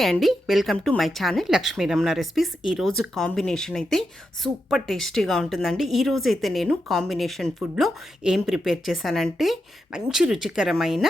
నమస్తే అండి. Welcome to my channel Lakshmi Ramana recipes. ఈరోజు కాంబినేషన్ అయితే సూపర్ టేస్టీగా ఉంటుందండి. ఈరోజు అయితే నేను కాంబినేషన్ ఫుడ్లో ఏం ప్రిపేర్ చేశానంటే మంచి రుచికరమైన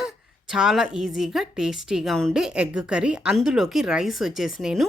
చాలా ఈజీగా టేస్టీగా ఉండే ఎగ్ కర్రీ. అందులోకి రైస్ వచ్చేసి నేను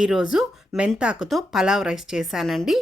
ఈరోజు మెంతాకుతో పలావ్ రైస్ చేశానండి.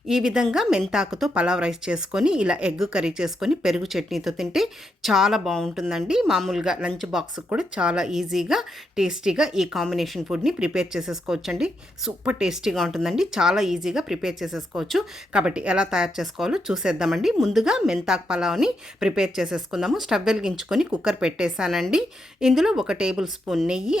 ఈ విధంగా మెంతాకుతో పలావ్ రైస్ చేసుకొని ఇలా ఎగ్ కర్రీ చేసుకొని పెరుగు చట్నీతో తింటే చాలా బాగుంటుందండి. మామూలుగా లంచ్ బాక్స్కి కూడా చాలా ఈజీగా టేస్టీగా ఈ కాంబినేషన్ ఫుడ్ని ప్రిపేర్ చేసేసుకోవచ్చండి. సూపర్ టేస్టీగా ఉంటుందండి. చాలా ఈజీగా ప్రిపేర్ చేసేసుకోవచ్చు. కాబట్టి ఎలా తయారు చేసుకోవాలో చూసేద్దామండి. ముందుగా మెంతాకు పలావ్ని ప్రిపేర్ చేసేసుకుందాము. స్టవ్ వెలిగించుకొని కుక్కర్ పెట్టేశానండి. ఇందులో ఒక టేబుల్ స్పూన్ నెయ్యి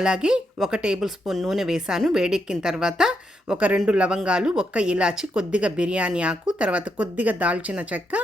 అలాగే ఒక టేబుల్ స్పూన్ నూనె వేశాను. ఉడికిన తర్వాత ఒక రెండు లవంగాలు ఒక్క ఇలాచి కొద్దిగా బిర్యానీ ఆకు తర్వాత కొద్దిగా దాల్చిన చెక్క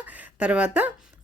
తర్వాత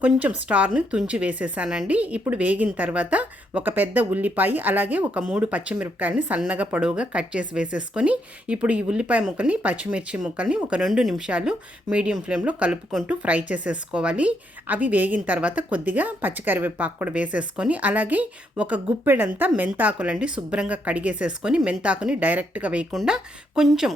కొంచెం స్టార్ని తుంచి వేసేసానండి. ఇప్పుడు వేగిన తర్వాత ఒక పెద్ద ఉల్లిపాయ అలాగే ఒక మూడు పచ్చిమిరపకాయలని సన్నగా పొడవుగా కట్ చేసి వేసేసుకొని ఇప్పుడు ఈ ఉల్లిపాయ ముక్కల్ని పచ్చిమిర్చి ముక్కల్ని ఒక రెండు నిమిషాలు మీడియం ఫ్లేమ్లో కలుపుకుంటూ ఫ్రై చేసేసుకోవాలి. అవి వేగిన తర్వాత కొద్దిగా పచ్చికరివేపాకు కూడా వేసేసుకొని అలాగే ఒక గుప్పెడంతా మెంతాకులండి శుభ్రంగా కడిగేసేసుకొని మెంతాకుని డైరెక్ట్గా వేయకుండా కొంచెం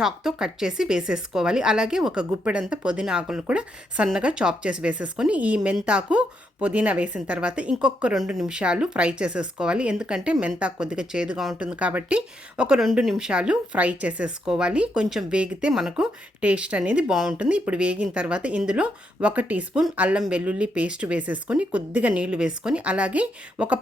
చాక్తో కట్ చేసి వేసేసుకోవాలి. అలాగే ఒక గుప్పెడంతా పుదీనా ఆకులను కూడా సన్నగా చాప్ చేసి వేసేసుకొని ఈ మెంతాకు పుదీనా వేసిన తర్వాత ఇంకొక రెండు నిమిషాలు ఫ్రై చేసేసుకోవాలి. ఎందుకంటే మెంత కొద్దిగా చేదుగా ఉంటుంది కాబట్టి ఒక రెండు నిమిషాలు ఫ్రై చేసేసుకోవాలి. కొంచెం వేగితే మనకు టేస్ట్ అనేది బాగుంటుంది. ఇప్పుడు వేగిన తర్వాత ఇందులో ఒక టీ స్పూన్ అల్లం వెల్లుల్లి పేస్ట్ వేసేసుకొని కొద్దిగా నీళ్ళు వేసుకొని అలాగే ఒక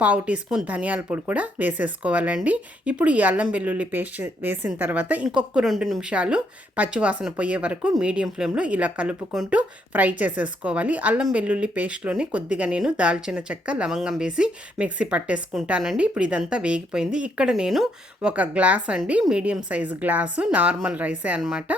పావు టీ స్పూన్ ధనియాల పొడి కూడా వేసేసుకోవాలండి. ఇప్పుడు ఈ అల్లం వెల్లుల్లి పేస్ట్ వేసిన తర్వాత ఇంకొక రెండు నిమిషాలు పచ్చివాసన పోయే వరకు మీడియం ఫ్లేమ్లో ఇలా కలుపుకుంటూ ఫ్రై చేసేసుకోవాలి. అల్లం వెల్లుల్లి పేస్ట్లోనే కొద్దిగా నేను దాల్చిన చెక్క లవంగం వేసి మిక్సీ పట్టేసుకుంటానండి. ఇప్పుడు ఇదంతా వేగిపోయింది. ఇక్కడ నేను ఒక గ్లాస్ అండి మీడియం సైజ్ గ్లాసు నార్మల్ రైసే అనమాట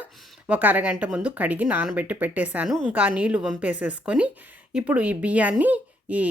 ఒక అరగంట ముందు కడిగి నానబెట్టి పెట్టేశాను. ఇంకా నీళ్ళు వంపేసేసుకొని ఇప్పుడు ఈ బియ్యాన్ని ఈ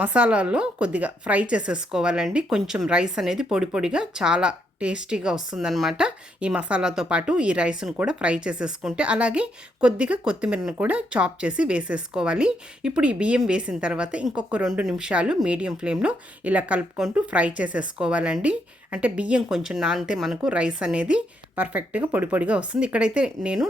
మసాలాల్లో కొద్దిగా ఫ్రై చేసేసుకోవాలండి. కొంచెం రైస్ అనేది పొడి పొడిగా చాలా టేస్టీగా వస్తుందన్నమాట. ఈ మసాలాతో పాటు ఈ రైస్ను కూడా ఫ్రై చేసేసుకుంటే అలాగే కొద్దిగా కొత్తిమీరను కూడా చాప్ చేసి వేసేసుకోవాలి. ఇప్పుడు ఈ బియ్యం వేసిన తర్వాత ఇంకొక రెండు నిమిషాలు మీడియం ఫ్లేమ్లో ఇలా కలుపుకుంటూ ఫ్రై చేసేసుకోవాలండి. అంటే బియ్యం కొంచెం నానితే మనకు రైస్ అనేది పర్ఫెక్ట్గా పొడి పొడిగా వస్తుంది. ఇక్కడైతే నేను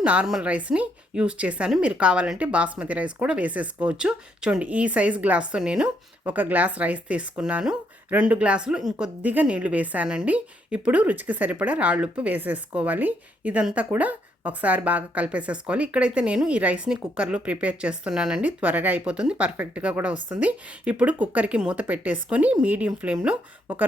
నార్మల్ రైస్ని యూస్ చేశాను. మీరు కావాలంటే బాస్మతి రైస్ కూడా వేసేసుకోవచ్చు. చూడండి ఈ సైజ్ గ్లాస్తో నేను ఒక గ్లాస్ రైస్ తీసుకున్నాను. రెండు గ్లాసులు ఇంకొద్దిగా నీళ్ళు వేసానండి ఇప్పుడు రుచికి సరిపడా రాళ్ళుప్పు వేసేసుకోవాలి. ఇదంతా కూడా ఒకసారి బాగా కలిపేసేసుకోవాలి. ఇక్కడైతే నేను ఈ రైస్ని కుక్కర్లో ప్రిపేర్ చేస్తున్నానండి. త్వరగా అయిపోతుంది పర్ఫెక్ట్గా కూడా వస్తుంది. ఇప్పుడు కుక్కర్కి మూత పెట్టేసుకొని మీడియం ఫ్లేమ్లో ఒక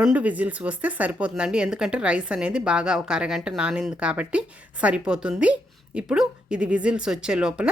రెండు విజిల్స్ వస్తే సరిపోతుందండి. ఎందుకంటే రైస్ అనేది బాగా ఒక అరగంట నానింది కాబట్టి సరిపోతుంది. ఇప్పుడు ఇది విజిల్స్ వచ్చే లోపల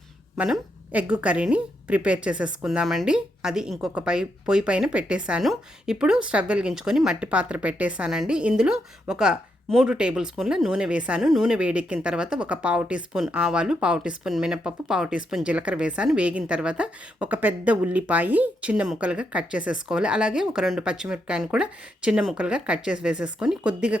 మనం ఎగ్ కర్రీని ప్రిపేర్ చేసేసుకుందామండి. అది ఇంకొక పై పొయ్యి పైన పెట్టేశాను. ఇప్పుడు స్టవ్ వెలిగించుకొని మట్టి పాత్ర పెట్టేశానండి. ఇందులో ఒక మూడు టేబుల్ స్పూన్ల నూనె వేశాను. నూనె వేడెక్కిన తర్వాత ఒక పావు టీ స్పూన్ ఆవాలు పావు టీ స్పూన్ మినపప్పు పావు టీ స్పూన్ జీలకర్ర వేశాను. వేగిన తర్వాత ఒక పెద్ద ఉల్లిపాయ చిన్న ముక్కలుగా కట్ చేసేసుకోవాలి. అలాగే ఒక రెండు పచ్చిమిరపకాయను కూడా చిన్న ముక్కలుగా కట్ చేసి వేసేసుకొని కొద్దిగా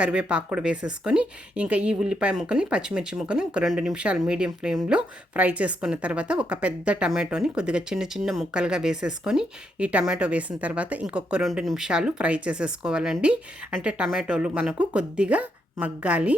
కరివేపాకు కూడా వేసేసుకొని ఇంకా ఈ ఉల్లిపాయ ముక్కల్ని పచ్చిమిర్చి ముక్కల్ని ఒక రెండు నిమిషాలు మీడియం ఫ్లేమ్లో ఫ్రై చేసుకున్న తర్వాత ఒక పెద్ద టమాటోని కొద్దిగా చిన్న చిన్న ముక్కలుగా వేసేసుకొని ఈ టమాటో వేసిన తర్వాత ఇంకొక రెండు నిమిషాలు ఫ్రై చేసేసుకోవాలండి. అంటే టమాటోలు మనకు కొద్దిగా మగ్గాలి.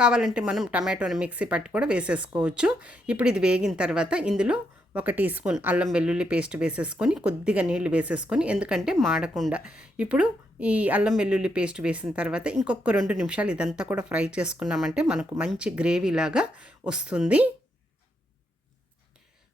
కావాలంటే మనం టమాటోని మిక్సీ పట్టి కూడా వేసేసుకోవచ్చు. ఇప్పుడు ఇది వేగిన తర్వాత ఇందులో ఒక టీ స్పూన్ అల్లం వెల్లుల్లి పేస్ట్ వేసేసుకొని కొద్దిగా నీళ్ళు వేసేసుకొని ఎందుకంటే మాడకుండా. ఇప్పుడు ఈ అల్లం వెల్లుల్లి పేస్ట్ వేసిన తర్వాత ఇంకొక రెండు నిమిషాలు ఇదంతా కూడా ఫ్రై చేసుకున్నామంటే మనకు మంచి గ్రేవీ లాగా వస్తుంది.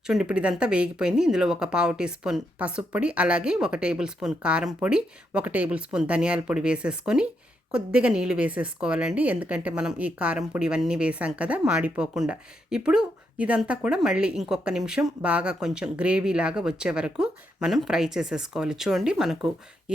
చూడండి ఇప్పుడు ఇదంతా వేగిపోయింది. ఇందులో ఒక పావు టీ స్పూన్ పసుపు పొడి అలాగే ఒక టేబుల్ స్పూన్ కారం పొడి ఒక టేబుల్ స్పూన్ ధనియాల పొడి వేసేసుకొని కొద్దిగా నీళ్ళు వేసేసుకోవాలండి. ఎందుకంటే మనం ఈ కారం పొడి ఇవన్నీ వేసాం కదా మాడిపోకుండా. ఇప్పుడు ఇదంతా కూడా మళ్ళీ ఇంకొక నిమిషం బాగా కొంచెం గ్రేవీ లాగా వచ్చే వరకు మనం ఫ్రై చేసేసుకోవాలి. చూడండి మనకు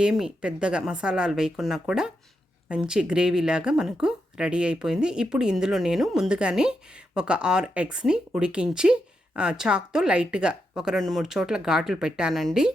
ఏమి పెద్దగా మసాలాలు వేయకున్నా కూడా మంచి గ్రేవీ లాగా మనకు రెడీ అయిపోయింది. ఇప్పుడు ఇందులో నేను ముందుగానే ఒక ఆర్ ఎగ్స్ని ఉడికించి చాక్తో లైట్గా ఒక రెండు మూడు చోట్ల ఘాట్లు పెట్టానండి.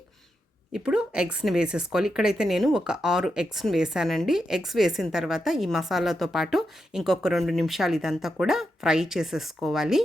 ఇప్పుడు ఎగ్స్ని వేసేసుకోవాలి. ఇక్కడైతే నేను ఒక ఆరు ఎగ్స్ని వేసానండి. ఎగ్స్ వేసిన తర్వాత ఈ మసాలాతో పాటు ఇంకొక రెండు నిమిషాలు ఇదంతా కూడా ఫ్రై చేసేసుకోవాలి.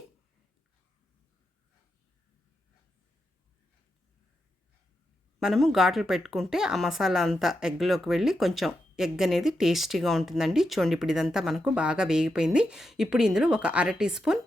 మనము ఘాట్లు పెట్టుకుంటే ఆ మసాలా అంతా ఎగ్లోకి వెళ్ళి కొంచెం ఎగ్ అనేది టేస్టీగా ఉంటుందండి. చూడండి ఇప్పుడు ఇదంతా మనకు బాగా వేగిపోయింది. ఇప్పుడు ఇందులో ఒక అర టీ స్పూన్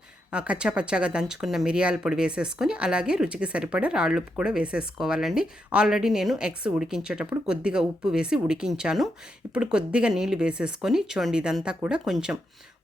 కచ్చా పచ్చాగా దంచుకున్న మిరియాల పొడి వేసేసుకొని అలాగే రుచికి సరిపడా రాళ్ళు ఉప్పు కూడా వేసేసుకోవాలండి. ఆల్రెడీ నేను ఎగ్స్ ఉడికించేటప్పుడు కొద్దిగా ఉప్పు వేసి ఉడికించాను. ఇప్పుడు కొద్దిగా నీళ్ళు వేసేసుకొని చూడండి ఇదంతా కూడా కొంచెం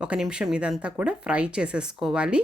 ఒక నిమిషం ఇదంతా కూడా ఫ్రై చేసేసుకోవాలి.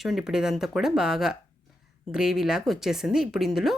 చూడండి ఇప్పుడు ఇదంతా కూడా బాగా గ్రేవీలాగా వచ్చేసింది. ఇప్పుడు ఇందులో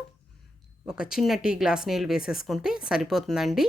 ఒక చిన్న టీ గ్లాస్ నీళ్ళు వేసేసుకుంటే సరిపోతుందండి.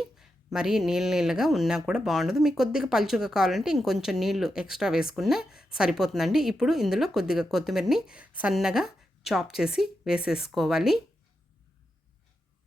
మరి నీళ్ళ నీళ్ళగా ఉన్నా కూడా బాగుండదు. మీకు కొద్దిగా పలుచుగా కావాలంటే ఇంకొంచెం నీళ్ళు ఎక్స్ట్రా వేసుకున్నా సరిపోతుందండి. ఇప్పుడు ఇందులో కొద్దిగా కొత్తిమీరని సన్నగా చాప్ చేసి వేసేసుకోవాలి.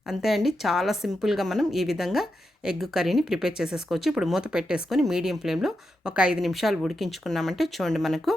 అంతే అండి. చాలా సింపుల్గా మనం ఈ విధంగా ఎగ్ కర్రీని ప్రిపేర్ చేసేసుకోవచ్చు. ఇప్పుడు మూత పెట్టేసుకొని మీడియం ఫ్లేమ్లో ఒక ఐదు నిమిషాలు ఉడికించుకున్నామంటే చూడండి మనకు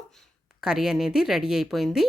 కర్రీ అనేది రెడీ అయిపోయింది.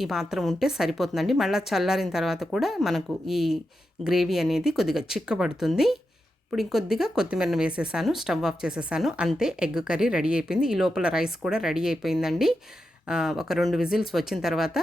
ఈ మాత్రం ఉంటే సరిపోతుందండి. మళ్ళీ చల్లారిన తర్వాత కూడా మనకు ఈ గ్రేవీ అనేది కొద్దిగా చిక్కబడుతుంది. ఇప్పుడు ఇంకొద్దిగా కొత్తిమీరను వేసేసాను స్టవ్ ఆఫ్ చేసేసాను. అంతే ఎగ్ కర్రీ రెడీ అయిపోయింది. ఈ లోపల రైస్ కూడా రెడీ అయిపోయిందండి. ఒక రెండు విజిల్స్ వచ్చిన తర్వాత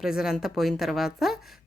ప్రెజర్ అంతా పోయిన తర్వాత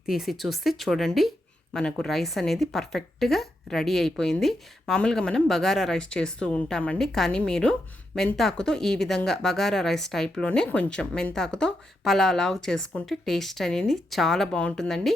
తీసి చూస్తే చూడండి. మనకు రైస్ అనేది పర్ఫెక్ట్గా రెడీ అయిపోయింది. మామూలుగా మనం బగారా రైస్ చేస్తూ ఉంటామండి. కానీ మీరు మెంతాకుతో ఈ విధంగా బగారా రైస్ టైప్లోనే కొంచెం మెంతాకుతో పలాలావు చేసుకుంటే టేస్ట్ అనేది చాలా బాగుంటుందండి.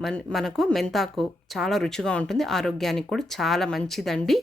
మన మనకు మెంతాకు చాలా రుచిగా ఉంటుంది. ఆరోగ్యానికి కూడా చాలా మంచిదండి.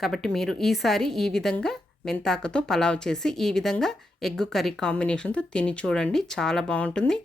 కాబట్టి మీరు ఈసారి ఈ విధంగా మెంతాకుతో పలావ్ చేసి ఈ విధంగా ఎగ్ కర్రీ కాంబినేషన్తో తిని చూడండి. చాలా బాగుంటుంది.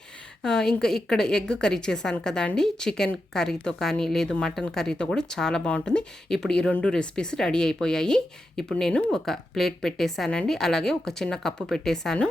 ఇంకా ఇక్కడ ఎగ్ కర్రీ చేశాను కదా అండి. చికెన్ కర్రీతో కానీ లేదు మటన్ కర్రీతో కూడా చాలా బాగుంటుంది. ఇప్పుడు ఈ రెండు రెసిపీస్ రెడీ అయిపోయాయి. ఇప్పుడు నేను ఒక ప్లేట్ పెట్టేశానండి. అలాగే ఒక చిన్న కప్పు పెట్టేశాను.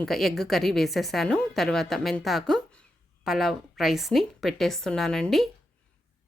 ఇంకా ఎగ్ కర్రీ వేసేసాను తర్వాత మెంతాకు పలావ్ రైస్ని పెట్టేస్తున్నానండి.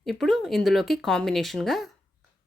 ఇప్పుడు ఇందులోకి కాంబినేషన్గా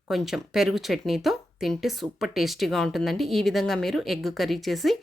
కొంచెం పెరుగు చట్నీతో తింటే సూపర్ టేస్టీగా ఉంటుందండి. ఈ విధంగా మీరు ఎగ్ కర్రీ చేసి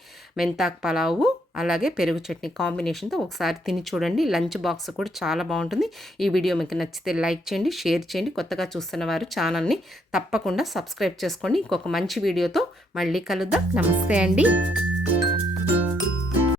మెంతాక్ పలావు అలాగే పెరుగు చట్నీ కాంబినేషన్తో ఒకసారి తిని చూడండి. లంచ్ బాక్స్ కూడా చాలా బాగుంటుంది. ఈ వీడియో మీకు నచ్చితే లైక్ చేయండి షేర్ చేయండి. కొత్తగా చూస్తున్న వారు ఛానల్ని తప్పకుండా సబ్స్క్రైబ్ చేసుకోండి. ఇంకొక మంచి వీడియోతో మళ్ళీ కలుద్దాం. నమస్తే అండి.